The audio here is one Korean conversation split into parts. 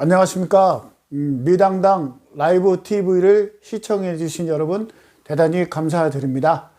안녕하십니까. 음, 미당당 라이브 TV를 시청해 주신 여러분 대단히 감사드립니다.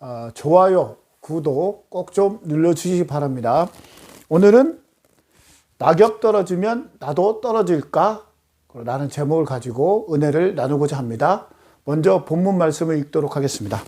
어, 좋아요, 구독 꼭 좀 눌러 주시기 바랍니다. 오늘은 낙엽 떨어지면 나도 떨어질까? 라는 제목을 가지고 은혜를 나누고자 합니다. 먼저 본문 말씀을 읽도록 하겠습니다.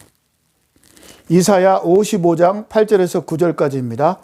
이사야 55장 8절에서 9절까지입니다.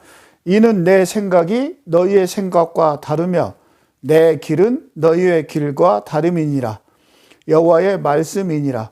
이는 내 생각이 너희의 생각과 다르며 내 길은 너희의 길과 다름이니라. 여호와의 말씀이니라.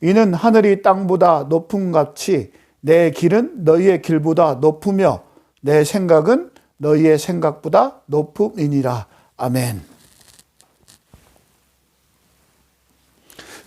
이는 하늘이 땅보다 높음 같이 내 길은 너희의 길보다 높으며 내 생각은 너희의 생각보다 높음이니라. 아멘.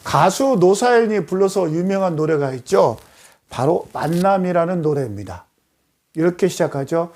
가수 노사연이 불러서 유명한 노래가 있죠. 바로 만남이라는 노래입니다. 이렇게 시작하죠.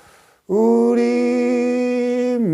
우리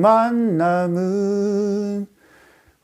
만남은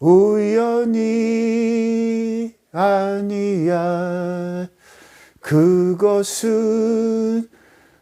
우연이 아니야. 그것은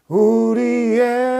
우리의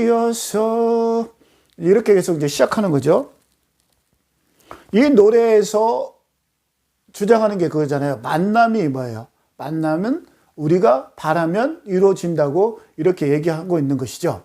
바램이어서 이렇게 계속 이제 시작하는 거죠. 이 노래에서 주장하는 게 그거잖아요. 만남이 뭐예요? 만남은 우리가 바라면 이루어진다고 이렇게 얘기하고 있는 것이죠.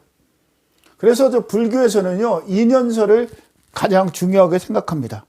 그래서 저 불교에서는요, 인연설을 가장 중요하게 생각합니다.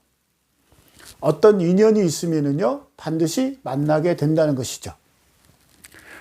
어떤 인연이 있으면은요, 반드시 만나게 된다는 것이죠.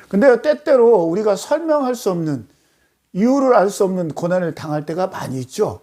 근데 때때로 우리가 설명할 수 없는, 이유를 알 수 없는 고난을 당할 때가 많이 있죠.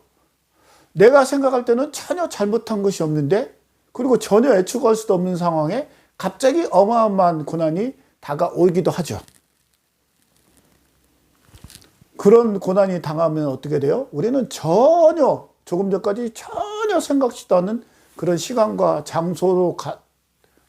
내가 생각할 때는 전혀 잘못한 것이 없는데, 그리고 전혀 애축할 수도 없는 상황에 갑자기 어마어마한 고난이 다가오기도 하죠. 그런 고난이 당하면 어떻게 돼요? 우리는 전혀 조금 전까지 전혀 생각지도 않은 그런 시간과 장소로 가,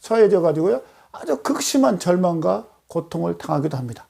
처해져 가지고요. 아주 극심한 절망과 고통을 당하기도 합니다.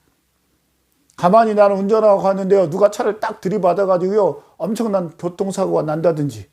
가만히 나는 운전하고 가는데요. 누가 차를 딱 들이받아 가지고요. 엄청난 교통사고가 난다든지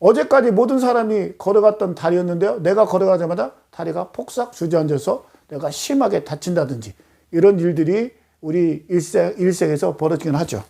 어제까지 모든 사람이 걸어갔던 다리였는데요. 내가 걸어가자마자 다리가 폭삭 주저앉아서 내가 심하게 다친다든지 이런 일들이 우리 일생, 일생에서 벌어지긴 하죠.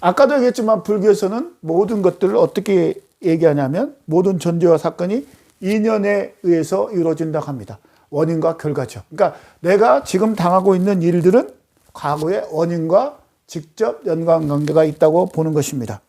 아까도 얘기했지만 불교에서는 모든 것들을 어떻게 얘기하냐면 모든 존재와 사건이 인연에 의해서 이루어진다고 합니다. 원인과 결과죠. 그러니까 내가 지금 당하고 있는 일들은 과거의 원인과 직접 연관관계가 있다고 보는 것입니다.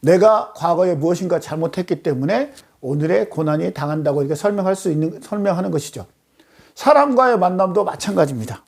내가 과거에 무엇인가 잘못했기 때문에 오늘의 고난이 당한다고 이렇게 설명할 수 있는, 설명하는 것이죠. 사람과의 만남도 마찬가지입니다.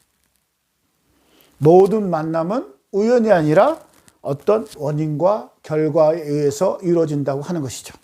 모든 만남은 우연이 아니라 어떤 원인과 결과에 의해서 이루어진다고 하는 것이죠.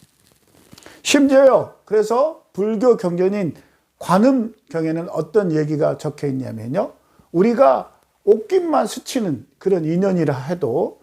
심지어요, 그래서 불교 경전인 관음 경에는 어떤 얘기가 적혀 있냐면요. 우리가 옷깃만 스치는 그런 인연이라 해도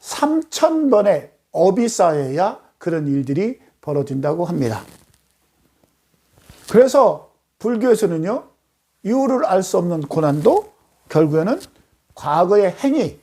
3천 번의 업이 쌓여야 그런 일들이 벌어진다고 합니다. 그래서 불교에서는요, 이유를 알 수 없는 고난도 결국에는 과거의 행위,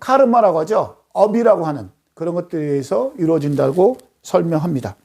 카르마라고 하죠. 업이라고 하는 그런 것들에 의해서 이루어진다고 설명합니다.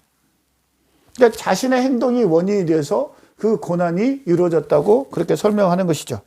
그러니까 자신의 행동이 원인이 돼서 그 고난이 이루어졌다고 그렇게 설명하는 것이죠.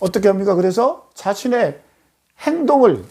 어떻게 합니까? 그래서 자신의 행동을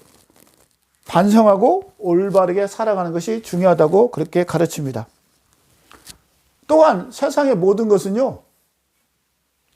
반성하고 올바르게 살아가는 것이 중요하다고 그렇게 가르칩니다. 또한 세상의 모든 것은요,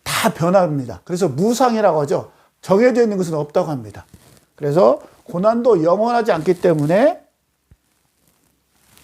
다 변합니다. 그래서 무상이라고 하죠. 정해져 있는 것은 없다고 합니다. 그래서 고난도 영원하지 않기 때문에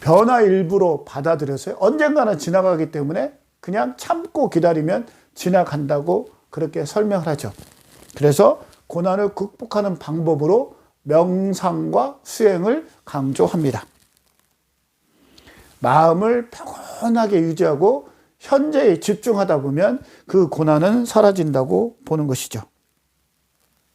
변화 일부로 받아들여서요. 언젠가는 지나가기 때문에 그냥 참고 기다리면 지나간다고 그렇게 설명을 하죠. 그래서 고난을 극복하는 방법으로 명상과 수행을 강조합니다. 마음을 평온하게 유지하고 현재에 집중하다 보면 그 고난은 사라진다고 보는 것이죠.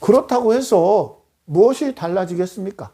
그렇다고 해서 무엇이 달라지겠습니까?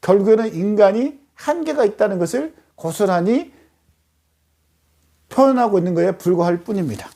결국에는 인간이 한계가 있다는 것을 고스란히 표현하고 있는 것에 불과할 뿐입니다.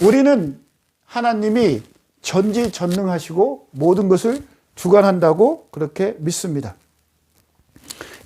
우리는 하나님이 전지전능하시고 모든 것을 주관한다고 그렇게 믿습니다.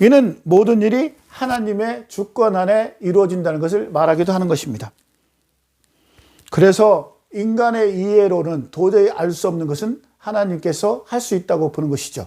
이는 모든 일이 하나님의 주권 안에 이루어진다는 것을 말하기도 하는 것입니다. 그래서 인간의 이해로는 도저히 알 수 없는 것은 하나님께서 할 수 있다고 보는 것이죠.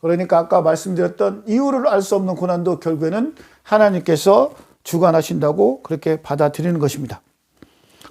그러니까 아까 말씀드렸던 이유를 알 수 없는 고난도 결국에는 하나님께서 주관하신다고 그렇게 받아들이는 것입니다.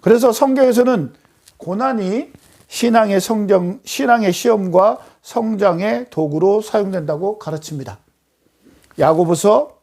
그래서 성경에서는 고난이 신앙의 성정, 신앙의 시험과 성장의 도구로 사용된다고 가르칩니다. 야고보서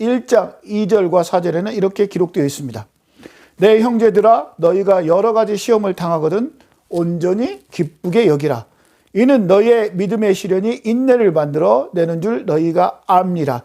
1장 2절과 4절에는 이렇게 기록되어 있습니다. 내 형제들아 너희가 여러 가지 시험을 당하거든 온전히 기쁘게 여기라. 이는 너희의 믿음의 시련이 인내를 만들어 내는 줄 너희가 압니다.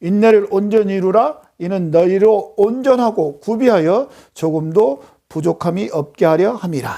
인내를 온전히 이루라. 이는 너희로 온전하고 구비하여 조금도 부족함이 없게 하려 함이라.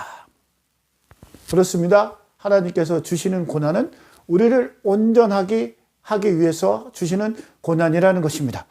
그렇습니다. 하나님께서 주시는 고난은 우리를 온전하게 하기 위해서 주시는 고난이라는 것입니다.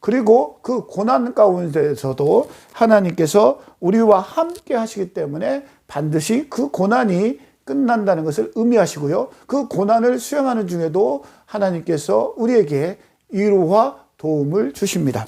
그리고 그 고난 가운데서도 하나님께서 우리와 함께 하시기 때문에 반드시 그 고난이 끝난다는 것을 의미하시고요. 그 고난을 수행하는 중에도 하나님께서 우리에게 위로와 도움을 주십니다.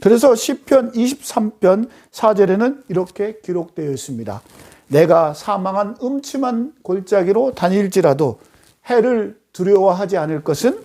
그래서 시편 23편 4절에는 이렇게 기록되어 있습니다. 내가 사망한 음침한 골짜기로 다닐지라도 해를 두려워하지 않을 것은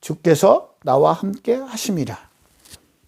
주께서 나와 함께 하심이라.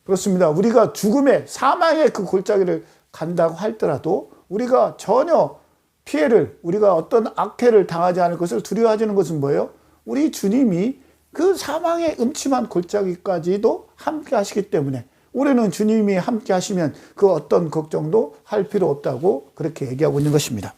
그렇습니다. 우리가 죽음의 사망의 그 골짜기를 간다고 할더라도 우리가 전혀 피해를 우리가 어떤 악해를 당하지 않을 것을 두려워하지는 것은 뭐예요? 우리 주님이 그 사망의 음침한 골짜기까지도 함께 하시기 때문에 우리는 주님이 함께 하시면 그 어떤 걱정도 할 필요 없다고 그렇게 얘기하고 있는 것입니다.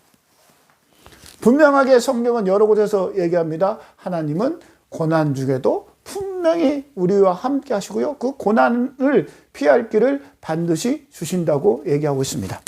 분명하게 성경은 여러 곳에서 얘기합니다. 하나님은 고난 중에도 분명히 우리와 함께 하시고요. 그 고난을 피할 길을 반드시 주신다고 얘기하고 있습니다.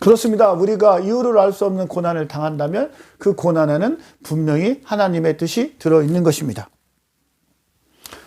그렇습니다. 우리가 이유를 알 수 없는 고난을 당한다면 그 고난에는 분명히 하나님의 뜻이 들어있는 것입니다.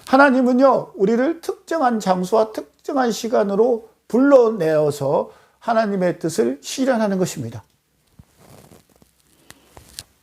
하나님은요, 우리를 특정한 장소와 특정한 시간으로 불러내어서 하나님의 뜻을 실현하는 것입니다.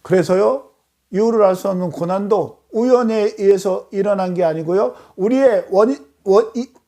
그래서요, 이유를 알 수 없는 고난도 우연에 의해서 일어난 게 아니고요, 우리의 원인,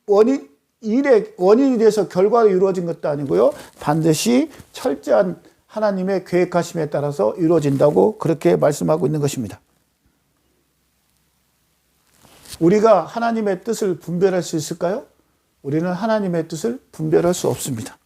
원인, 일의 원인이 돼서 결과가 이루어진 것도 아니고요, 반드시 철저한 하나님의 계획하심에 따라서 이루어진다고 그렇게 말씀하고 있는 것입니다. 우리가 하나님의 뜻을 분별할 수 있을까요? 우리는 하나님의 뜻을 분별할 수 없습니다.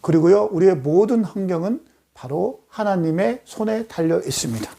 그리고요, 우리의 모든 환경은 바로 하나님의 손에 달려 있습니다.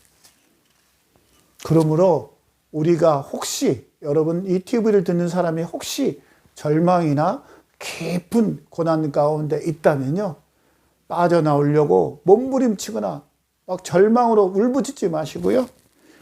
그러므로 우리가 혹시 여러분 이 TV를 듣는 사람이 혹시 절망이나 깊은 고난 가운데 있다면요. 빠져나오려고 몸부림치거나 막 절망으로 울부짖지 마시고요.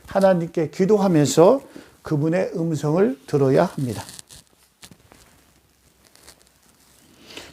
하나님께 기도하면서 그분의 음성을 들어야 합니다.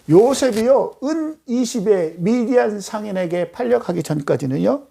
요셉이요, 은 20의 미디안 상인에게 팔려가기 전까지는요,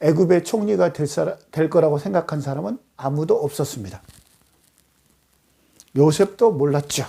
애굽의 총리가 될, 사람, 될 거라고 생각한 사람은 아무도 없었습니다. 요셉도 몰랐죠.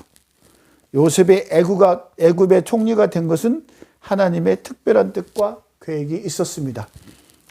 요셉이 애굽가, 애굽의 총리가 된 것은 하나님의 특별한 뜻과 계획이 있었습니다.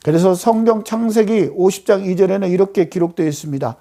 그래서 성경 창세기 50장 2절에는 이렇게 기록되어 있습니다.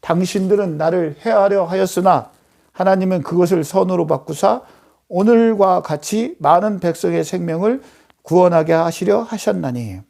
당신들은 나를 해하려 하였으나 하나님은 그것을 선으로 바꾸사 오늘과 같이 많은 백성의 생명을 구원하게 하시려 하셨나니.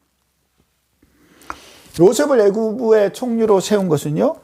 요셉을 애굽의 총리로 세운 것은요.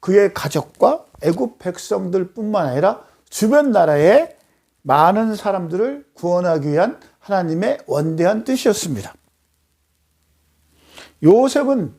그의 가족과 애굽 백성들뿐만 아니라 주변 나라의 많은 사람들을 구원하기 위한 하나님의 원대한 뜻이었습니다. 요셉은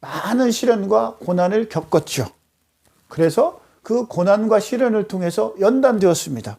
많은 시련과 고난을 겪었죠. 그래서 그 고난과 시련을 통해서 연단되었습니다.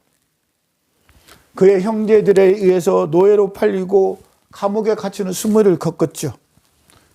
그의 형제들에 의해서 노예로 팔리고 감옥에 갇히는 수모를 겪었죠.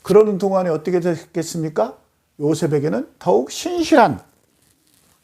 그러는 동안에 어떻게 됐겠습니까? 요셉에게는 더욱 신실한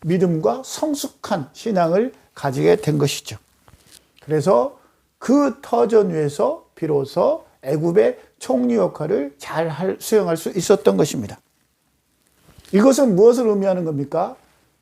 믿음과 성숙한 신앙을 가지게 된 것이죠. 그래서 그 터전 위에서 비로소 애굽의 총리 역할을 잘 수행할 수 있었던 것입니다. 이것은 무엇을 의미하는 겁니까?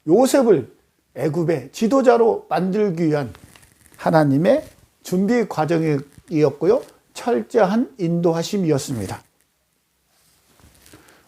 요셉을 애굽의 지도자로 만들기 위한 하나님의 준비 과정이었고요. 철저한 인도하심이었습니다.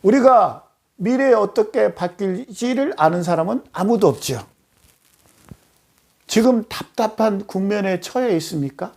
우리가 미래에 어떻게 바뀔지를 아는 사람은 아무도 없죠. 지금 답답한 국면에 처해 있습니까?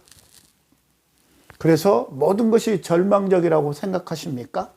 그래서 모든 것이 절망적이라고 생각하십니까?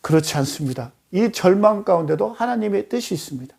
그렇지 않습니다. 이 절망 가운데도 하나님의 뜻이 있습니다.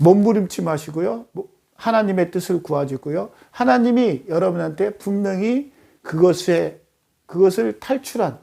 몸부림치 마시고요. 뭐, 하나님의 뜻을 구하시고요. 하나님이 여러분한테 분명히 그것에 그것을 탈출한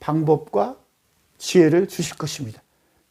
방법과 지혜를 주실 것입니다.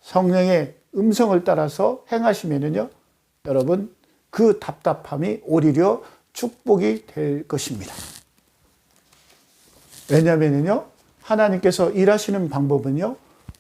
성령의 음성을 따라서 행하시면은요, 여러분 그 답답함이 오히려 축복이 될 것입니다. 왜냐하면요, 하나님께서 일하시는 방법은요,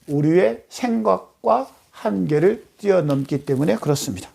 우리의 생각과 한계를 뛰어넘기 때문에 그렇습니다.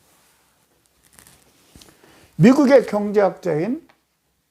미국의 경제학자인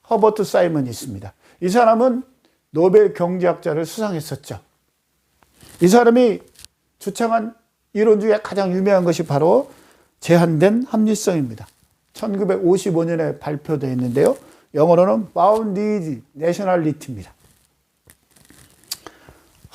허버트 사이먼이 있습니다. 이 사람은 노벨 경제학자를 수상했었죠. 이 사람이 주창한 이론 중에 가장 유명한 것이 바로 제한된 합리성입니다. 1955년에 발표되어 있는데요. 영어로는 Bounded Nationality입니다.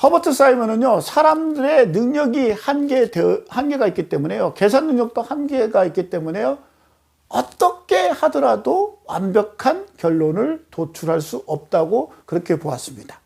허버트 사이먼은요, 사람들의 능력이 한계, 한계가 있기 때문에요. 계산 능력도 한계가 있기 때문에요. 어떻게 하더라도 완벽한 결론을 도출할 수 없다고 그렇게 보았습니다.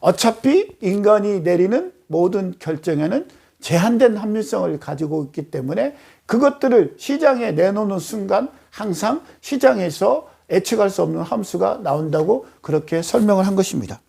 어차피 인간이 내리는 모든 결정에는 제한된 합리성을 가지고 있기 때문에 그것들을 시장에 내놓는 순간 항상 시장에서 예측할 수 없는 함수가 나온다고 그렇게 설명을 한 것입니다.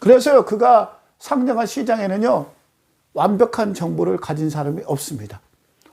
그래서요, 그가 상정한 시장에는요, 완벽한 정보를 가진 사람이 없습니다.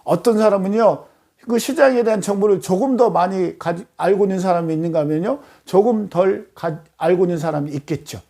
어떤 사람은요, 그 시장에 대한 정보를 조금 더 많이 가지, 알고 있는 사람이 있는가 하면요, 조금 덜 가, 알고 있는 사람이 있겠죠.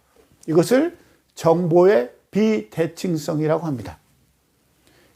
이것을 정보의 비대칭성이라고 합니다.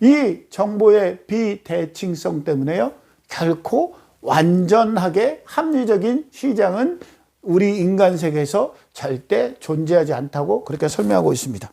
이 정보의 비대칭성 때문에요, 결코 완전하게 합리적인 시장은 우리 인간 세계에서 절대 존재하지 않다고 그렇게 설명하고 있습니다.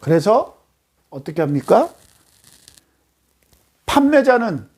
그래서 어떻게 합니까? 판매자는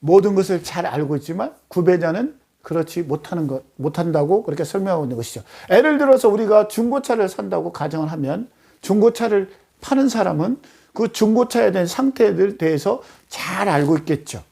모든 것을 잘 알고 있지만 구매자는 그렇지 못하는 것, 못한다고 그렇게 설명하고 있는 것이죠. 예를 들어서 우리가 중고차를 산다고 가정을 하면 중고차를 파는 사람은 그 중고차에 대한 상태에 대해서 잘 알고 있겠죠.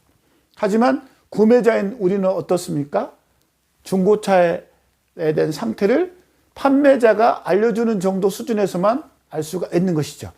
하지만 구매자인 우리는 어떻습니까? 중고차에 대한 상태를 판매자가 알려주는 정도 수준에서만 알 수가 있는 것이죠.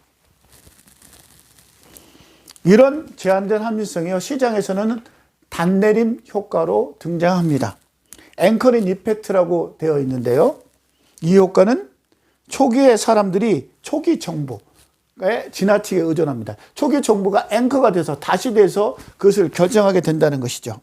이런 제한된 합리성이요. 시장에서는 단내림 효과로 등장합니다. 앵커링 이펙트라고 되어 있는데요. 이 효과는 초기의 사람들이 초기 정보에 지나치게 의존합니다. 초기 정보가 앵커가 돼서 다시 돼서 그것을 결정하게 된다는 것이죠.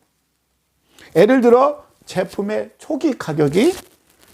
예를 들어 제품의 초기 가격이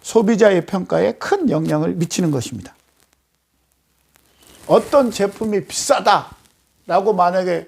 소비자의 평가에 큰 영향을 미치는 것입니다. 어떤 제품이 비싸다라고 만약에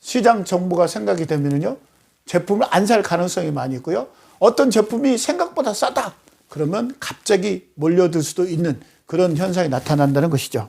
시장 정보가 생각이 되면요. 제품을 안 살 가능성이 많이 있고요. 어떤 제품이 생각보다 싸다. 그러면 갑자기 몰려들 수도 있는 그런 현상이 나타난다는 것이죠.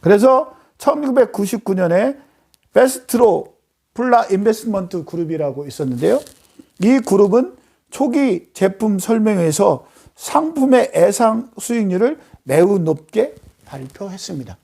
그래서 1999년에 베스트로 플라 인베스트먼트 그룹이라고 있었는데요. 이 그룹은 초기 제품 설명회에서 상품의 예상 수익률을 매우 높게 발표했습니다.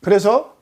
그래서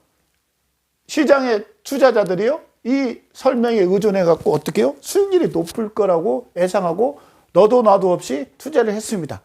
시장의 투자자들이요, 이 설명에 의존해 갖고 어떻게 요 수익률이 높을 거라고 예상하고 너도 나도 없이 투자를 했습니다.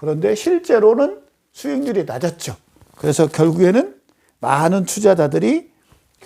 그런데 실제로는 수익률이 낮았죠. 그래서 결국에는 많은 투자자들이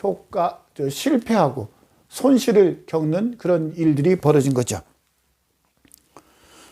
효과 실패하고 손실을 겪는 그런 일들이 벌어진 거죠.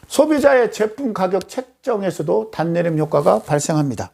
소비자의 제품 가격 책정에서도 단내림 효과가 발생합니다.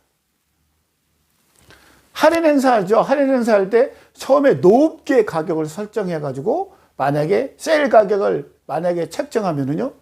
할인 행사하죠. 할인 행사할 때 처음에 높게 가격을 설정해 가지고 만약에 세일 가격을 만약에 책정하면은요.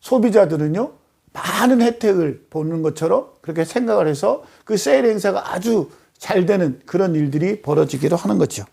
소비자들은요. 많은 혜택을 보는 것처럼 그렇게 생각을 해서 그 세일 행사가 아주 잘 되는 그런 일들이 벌어지기도 하는 거죠.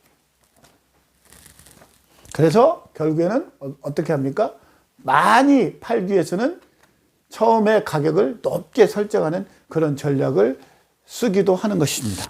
그래서 결국에는 어, 어떻게 합니까? 많이 팔기 위해서는 처음에 가격을 높게 설정하는 그런 전략을 쓰기도 하는 것입니다.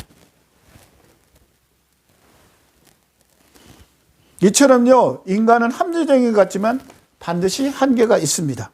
이처럼요, 인간은 합리적인 것 같지만 반드시 한계가 있습니다.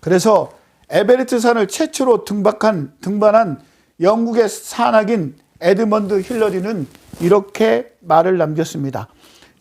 그래서 에베레스트 산을 최초로 등박한 등반한 영국의 산악인 에드먼드 힐러리는 이렇게 말을 남겼습니다.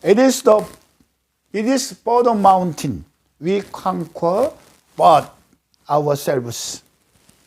It is the it is for the mountain we conquer but ourselves.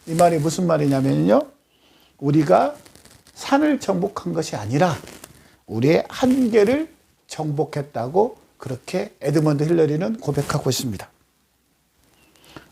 이 말이 무슨 말이냐면요. 우리가 산을 정복한 것이 아니라 우리의 한계를 정복했다고 그렇게 에드먼드 힐러리는 고백하고 있습니다.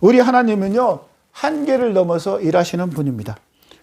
우리 하나님은요, 한계를 넘어서 일하시는 분입니다.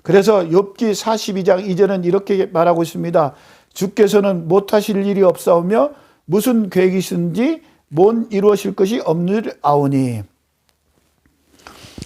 그래서 욥기 42장 이제는 이렇게 말하고 있습니다. 주께서는 못하실 일이 없사오며 무슨 계획이신지 뭔 이루어질 것이 없는 아오니.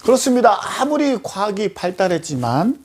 그렇습니다. 아무리 과학이 발달했지만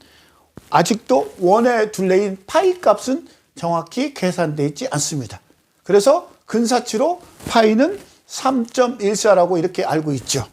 아직도 원의 둘레인 파이 값은 정확히 계산되어 있지 않습니다. 그래서 근사치로 파이는 3.14라고 이렇게 알고 있죠.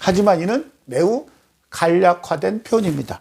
하지만 이는 매우 간략화된 표현입니다.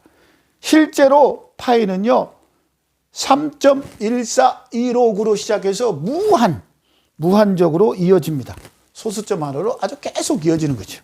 실제로 파이는요, 3.1416으로 시작해서 무한, 무한적으로 이어집니다. 소수점 하나로 아주 계속 이어지는 거죠.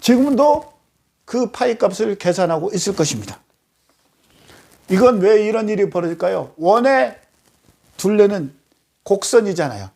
지금도 그 파이 값을 계산하고 있을 것입니다. 이건 왜 이런 일이 벌어질까요? 원의 둘레는 곡선이잖아요.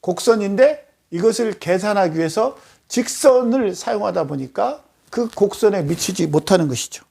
곡선인데 이것을 계산하기 위해서 직선을 사용하다 보니까 그 곡선에 미치지 못하는 것이죠.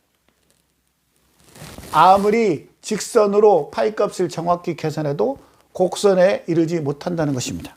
아무리 직선으로 파이 값을 정확히 계산해도 곡선에 이르지 못한다는 것입니다.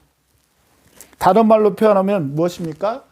다른 말로 표현하면 무엇입니까?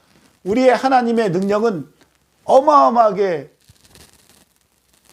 우리의 하나님의 능력은 어마어마하게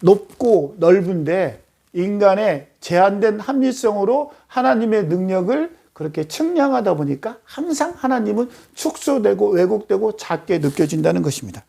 높고 넓은데 인간의 제한된 합리성으로 하나님의 능력을 그렇게 측량하다 보니까 항상 하나님은 축소되고 왜곡되고 작게 느껴진다는 것입니다.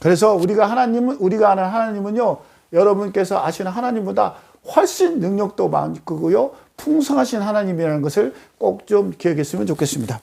그래서 우리가 하나님은 우리가 아는 하나님은요 여러분께서 아시는 하나님보다 훨씬 능력도 많고요 풍성하신 하나님이라는 것을 꼭 좀 기억했으면 좋겠습니다.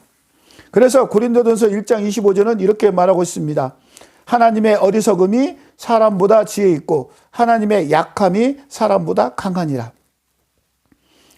그래서 고린도전서 1장 25절은 이렇게 말하고 있습니다. 하나님의 어리석음이 사람보다 지혜 있고 하나님의 약함이 사람보다 강하니라.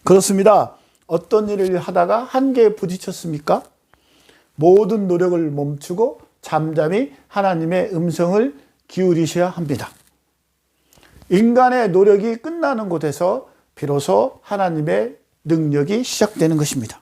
그렇습니다. 어떤 일을 하다가 한계에 부딪혔습니까? 모든 노력을 멈추고 잠잠히 하나님의 음성을 기울이셔야 합니다. 인간의 노력이 끝나는 곳에서 비로소 하나님의 능력이 시작되는 것입니다.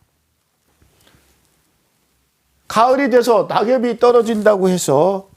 가을이 돼서 낙엽이 떨어진다고 해서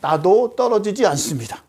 나도 떨어지지 않습니다.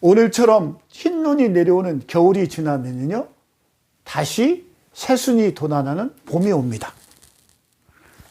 오늘처럼 흰 눈이 내려오는 겨울이 지나면요, 다시 새순이 돋아나는 봄이 옵니다.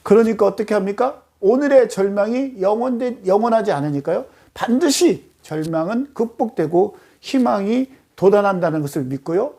그러니까 어떻게 합니까? 오늘의 절망이 영원된, 영원하지 않으니까요. 반드시 절망은 극복되고 희망이 돋아난다는 것을 믿고요.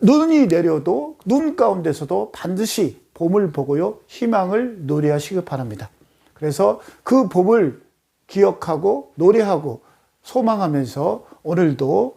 눈이 내려도 눈 가운데서도 반드시 봄을 보고요. 희망을 노래하시기 바랍니다. 그래서 그 봄을 기억하고 노래하고 소망하면서 오늘도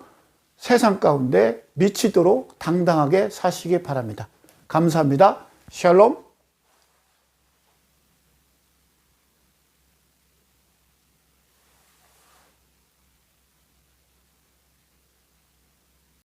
세상 가운데 미치도록 당당하게 사시기 바랍니다. 감사합니다. 샬롬.